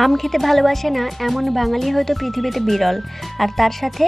আম খেতে ভালোবাসে না, এমন বাঙালি হয়তো পৃথিবীতে বিরল। আর তার সাথে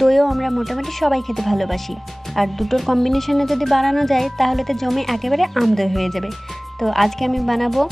দইও আমরা মোটামুটি সবাই খেতে ভালোবাসি। আর দুটোর কম্বিনেশনে যদি বানানো যায়, তাহলে তো জমে একেবারে আম দই হয়ে যাবে। তো আজকে আমি বানাবো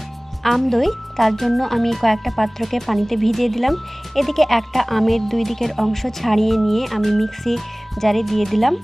আম দই। তার জন্য আমি কয়েকটা পাত্রকে পানিতে ভিজিয়ে দিলাম। এদিকে একটা আমের দুই দিকের অংশ ছাড়িয়ে নিয়ে আমি মিক্সি জারে দিয়ে দিলাম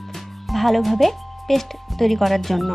ভালোভাবে পেস্ট তৈরি করার জন্য।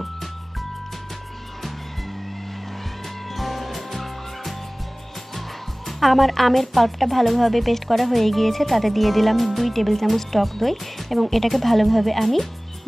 আমার আমের পাল্পটা ভালোভাবে পেস্ট করা হয়ে গিয়েছে, তাতে দিয়ে দিলাম দুই টেবিল চামচ টক দই এবং এটাকে ভালোভাবে আমি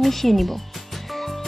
মিশিয়ে নিব।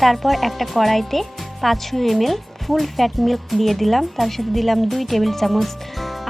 তারপর একটা কড়াইতে পাঁচশো এমএল ফুল ফ্যাট মিল্ক দিয়ে দিলাম, তার সাথে দিলাম দুই টেবিল চামচ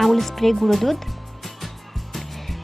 আমুল স্প্রে গুঁড়ো দুধ।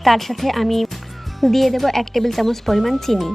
তার সাথে আমি দিয়ে দেব এক টেবিল চামচ পরিমাণ চিনি।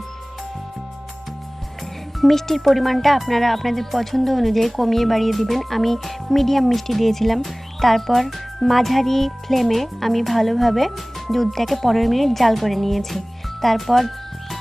মিষ্টির পরিমাণটা আপনারা আপনাদের পছন্দ অনুযায়ী কমিয়ে বাড়িয়ে দিবেন। আমি মিডিয়াম মিষ্টি দিয়েছিলাম। তারপর মাঝারি ফ্লেমে আমি ভালোভাবে দুধটাকে পনেরো মিনিট জাল করে নিয়েছি। তারপর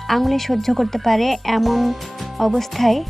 আঙুলে সহ্য করতে পারে এমন অবস্থায়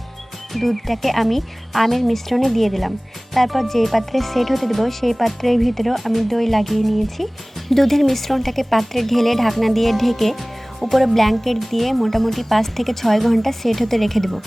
দুধটাকে আমি আমের মিশ্রণে দিয়ে দিলাম। তারপর যে পাত্রে সেট হতে দেবো, সেই পাত্রের ভিতরেও আমি দই লাগিয়ে নিয়েছি। দুধের মিশ্রণটাকে পাত্রে ঢেলে ঢাকনা দিয়ে ঢেকে উপরে ব্ল্যাঙ্কেট দিয়ে মোটামুটি পাঁচ থেকে ছয় ঘণ্টা সেট হতে রেখে দেবো।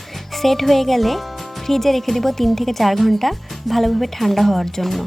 সেট হয়ে গেলে ফ্রিজে রেখে দেবো তিন থেকে চার ঘণ্টা ভালোভাবে ঠান্ডা হওয়ার জন্য।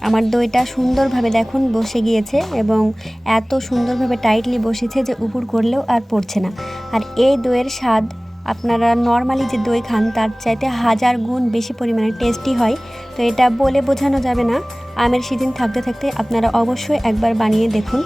আমার দইটা সুন্দরভাবে দেখুন বসে গিয়েছে এবং এত সুন্দরভাবে টাইটলি বসেছে যে উপর করলেও আর পড়ছে না। আর এই দইয়ের স্বাদ আপনারা নর্মালি যে দই খান তার চাইতে হাজার গুণ বেশি পরিমাণে টেস্টি হয়। তো এটা বলে বোঝানো যাবে না। আমের সিজন থাকতে থাকতে আপনারা অবশ্যই একবার বানিয়ে দেখুন।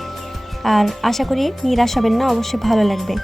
আর আশা করি নিরাশ হবেন না, অবশ্যই ভালো লাগবে।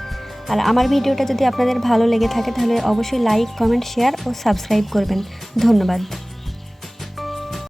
আর আমার ভিডিওটা যদি আপনাদের ভালো লেগে থাকে, তাহলে অবশ্যই লাইক কমেন্ট শেয়ার ও সাবস্ক্রাইব করবেন। ধন্যবাদ।